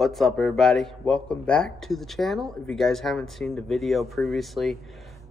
What's up everybody? Welcome back to the channel. If you guys haven't seen the video previously,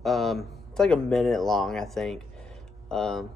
um, it's like a minute long I think. Um,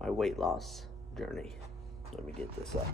my weight loss journey. Let me get this up.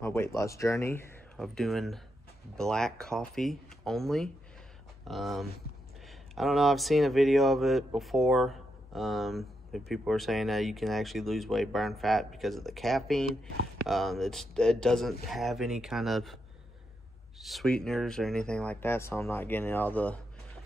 My weight loss journey of doing black coffee only. Um, I don't know, I've seen a video of it before. Um, people are saying that you can actually lose weight, burn fat because of the caffeine. Um, it's, it doesn't have any kind of sweeteners or anything like that, so I'm not getting all the,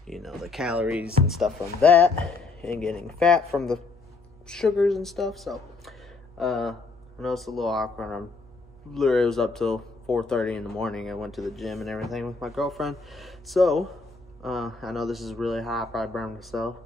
you know, the calories and stuff from that, and getting fat from the sugars and stuff. So, uh, I know it's a little awkward. I'm literally was up till 4:30 in the morning. I went to the gym and everything with my girlfriend. So, uh, I know this is really hot. Probably burn myself.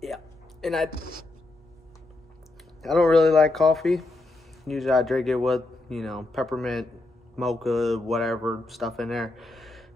Yeah, and I I don't really like coffee. Usually I drink it with you know peppermint, mocha, whatever stuff in there.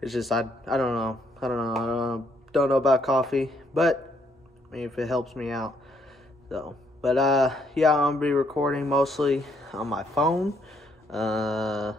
It's just I I don't know I don't know I don't know, don't know about coffee, but I mean if it helps me out, so. But uh yeah, I'm gonna be recording mostly on my phone. Uh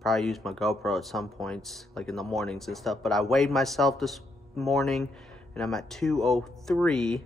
probably use my GoPro at some points, like in the mornings and stuff. But I weighed myself this morning, and I'm at 203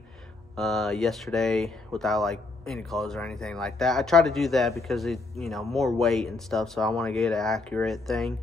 uh, yesterday without like any clothes or anything like that. I try to do that because it, you know, more weight and stuff, so I want to get an accurate thing.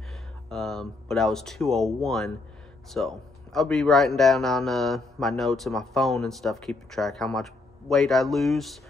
Um, but I was 201, so I'll be writing down on uh, my notes on my phone and stuff, keeping track how much weight I lose.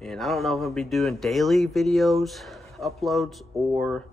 And I don't know if I'll be doing daily videos, uploads, or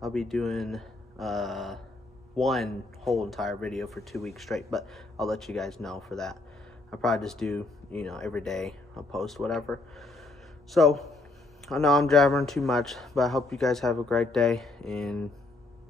I'll be doing uh, one whole entire video for two weeks straight, but I'll let you guys know for that. I'll probably just do, you know, every day I'll post whatever. So, I know I'm jabbering too much, but I hope you guys have a great day and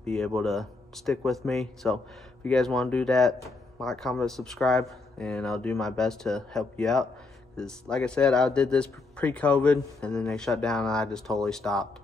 be able to stick with me. So, if you guys want to do that, like, comment, subscribe, and I'll do my best to help you out. Because, like I said, I did this pre-COVID, and then they shut down, and I just totally stopped.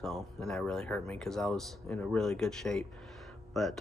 So, and that really hurt me because I was in a really good shape. But,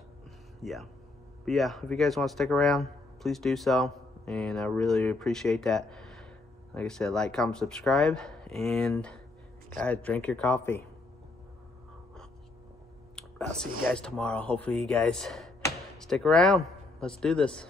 yeah. But yeah, if you guys want to stick around, please do so. And I really appreciate that. Like I said, like, comment, subscribe. And, guys, drink your coffee. I'll see you guys tomorrow. Hopefully you guys stick around. Let's do this.